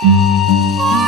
เ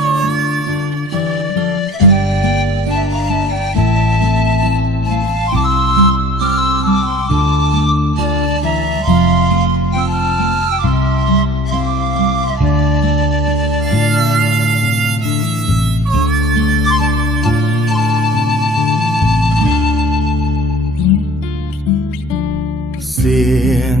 สียง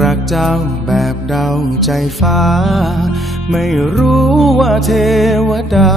รักเจ้าแบบเดาใจฟ้า ไม่รู้ว่าเทวดา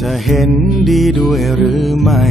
จะเห็นดีด้วยหรือไม่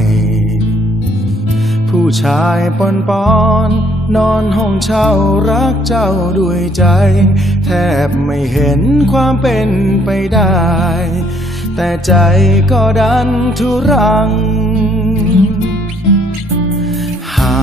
ผู้ชายปอนปอนนอนห้องเช่ารักเจ้าด้วยใจ แทบไม่เห็นความเป็นไปได้ แต่ใจก็ดันทุรังห่า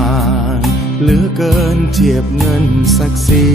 เหลือเกินเทียบเงินศักดิ์ศรี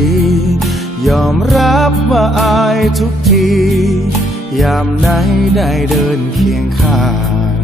ยอมรับว่าอายทุกที ยามไหนได้เดินเคียงข้าง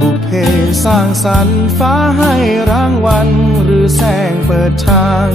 บุพเพสร้างสรรค์ฟ้าให้รางวัลหรือแสงเปิดทาง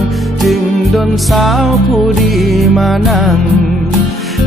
จึงดนสาวผู้ดีมานั่ง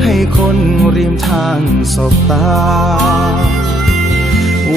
ให้คนริมทางสบตา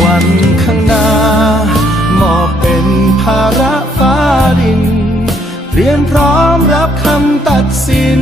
วันข้างหน้ามอบเป็นภาระ เรียนพร้อมรับคำตัดสิน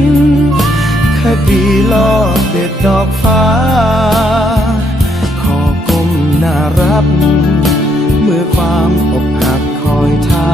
คดีลอบเด็ดดอกฟ้า ขอก้มหน้ารับ เมื่อความอกหักคอยท่า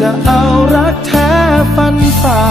จะเอารักแท้ฟันฝ่า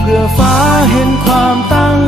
เพื่อฟ้าเห็นความตั้ง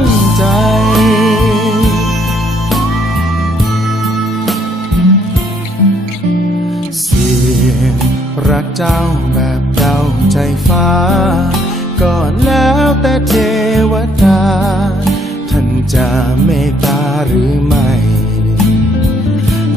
รักเจ้าแบบเจ้าใจฟ้าก็แล้วแต่เทวดา ท่านจะเมตตาหรือไม่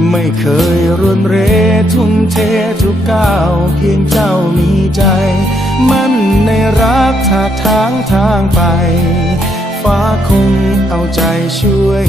ไม่เคยรุนเรทุ่มเททุกก้าวเพียงเจ้ามีใจ มั่นในรักทางทางทางไป ฟ้าคงเอาใจช่วย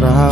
เรา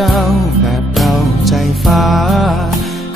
เจ้าแบบเราใจฟ้า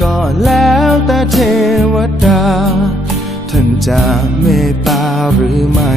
ก็แล้วแต่เทวดา ท่านจะเมตตาหรือไม่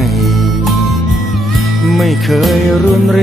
ไม่เคยรุนเร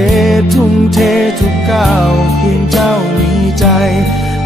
ทุ่มเททุกก้าวเพียงเจ้ามีใจ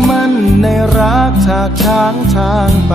มั่นในรักทากช้างทางไป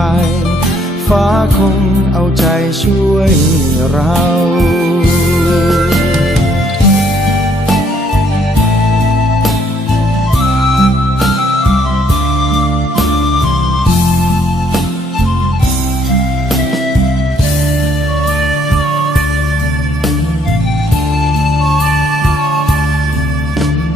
ฟ้าคงเอาใจช่วยเรา